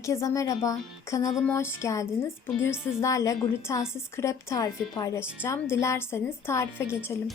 Herkese merhaba. Kanalıma hoş geldiniz. Bugün sizlerle glutensiz krep tarifi paylaşacağım. Dilerseniz tarife geçelim.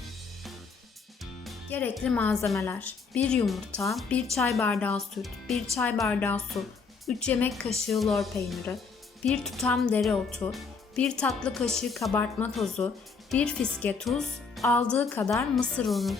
Gerekli malzemeler 1 yumurta, 1 çay bardağı süt, 1 çay bardağı su, 3 yemek kaşığı lor peyniri, 1 tutam dereotu, 1 tatlı kaşığı kabartma tozu, 1 fiske tuz, aldığı kadar mısır unu.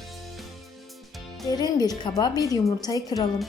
Derin bir kaba bir yumurtayı kıralım.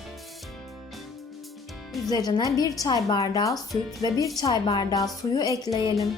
Üzerine 1 çay bardağı süt ve 1 çay bardağı suyu ekleyelim.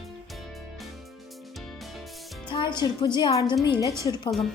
Tel çırpıcı yardımı ile çırpalım.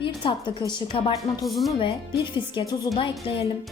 Bir tatlı kaşığı kabartma tozunu ve bir fiske tuzu da ekleyelim.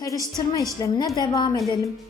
Karıştırma işlemine devam edelim.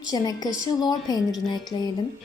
3 yemek kaşığı lor peynirini ekleyelim.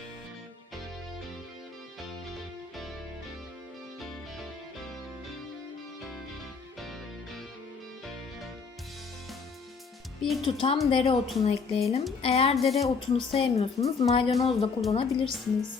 Bir tutam dereotunu ekleyelim. Eğer dereotunu sevmiyorsanız maydanoz da kullanabilirsiniz.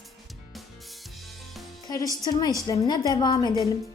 Karıştırma işlemine devam edelim.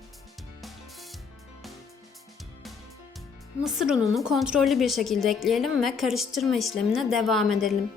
Mısır ununu kontrollü bir şekilde ekleyelim ve karıştırma işlemine devam edelim.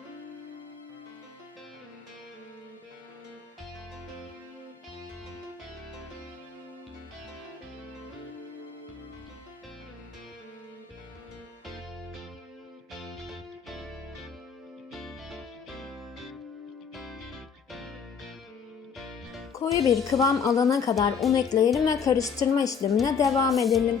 Koyu bir kıvam alana kadar un ekleyelim ve karıştırma işlemine devam edelim.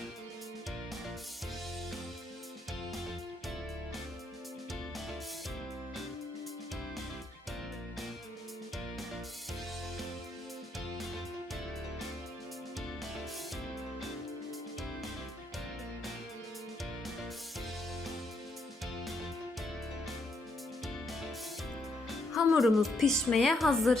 Hamurumuz pişmeye hazır.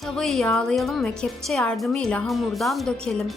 Tavayı yağlayalım ve kepçe yardımıyla hamurdan dökelim.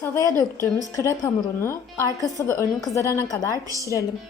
Tavaya döktüğümüz krep hamurunu arkası ve önü kızarana kadar pişirelim.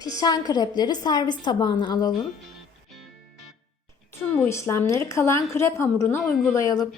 Pişen krepleri servis tabağına alalım. Tüm bu işlemleri kalan krep hamuruna uygulayalım.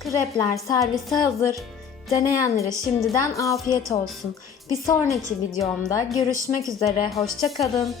Krepler servise hazır. Deneyenlere şimdiden afiyet olsun. Bir sonraki videomda görüşmek üzere. Hoşçakalın.